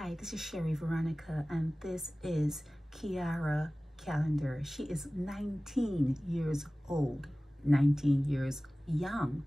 Hi, this is Sheri Veronica, and this is Quiara Callender. She is 19 years old, 19 years young.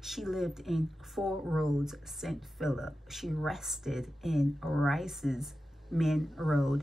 She lived in Four Roads, St. Philip. She rested in Rice's Main Road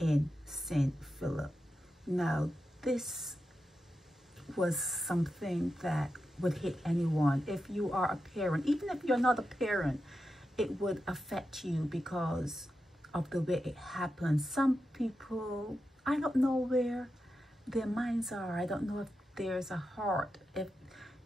in St. Philip. Now, this was something that would hit anyone. If you are a parent, even if you're not a parent, it would affect you because of the way it happened. Some people, I don't know where their minds are. I don't know if there's a heart, if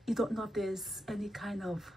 you don't know if there's any kind of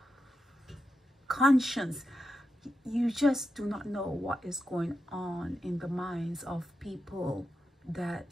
conscience. You just do not know what is going on in the minds of people that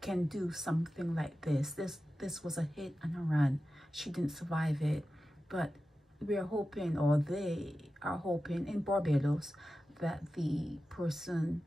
can do something like this. This this was a hit and a run. She didn't survive it, but we're hoping, or they are hoping in Barbados, that the person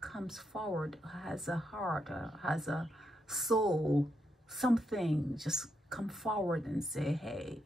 comes forward, has a heart, uh, has a soul, something, just come forward and say, hey,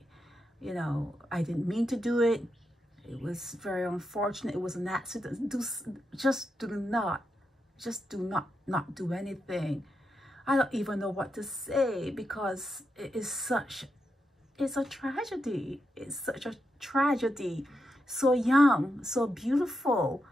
you know, I didn't mean to do it. It was very unfortunate. It was an accident. Do, just do not, just do not, not do anything. I don't even know what to say because it is such it's a tragedy. It's such a tragedy. So young, so beautiful.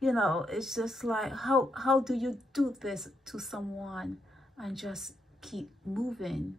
You know, it's just like, how, how do you do this to someone and just keep moving?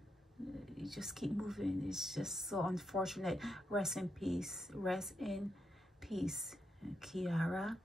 You just keep moving. It's just so unfortunate. Rest in peace. Rest in peace, Quiara.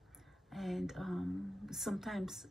And um, sometimes,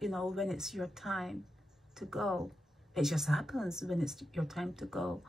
you know, when it's your time to go, it just happens when it's your time to go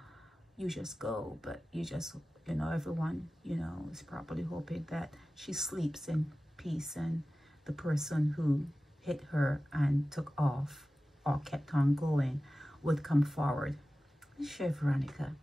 you just go but you just you know everyone you know is probably hoping that she sleeps in peace and the person who hit her and took off or kept on going would come forward. Sheri Veronica